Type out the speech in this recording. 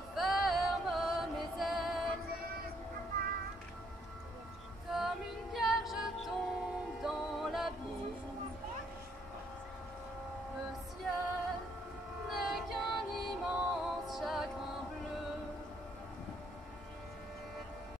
the first.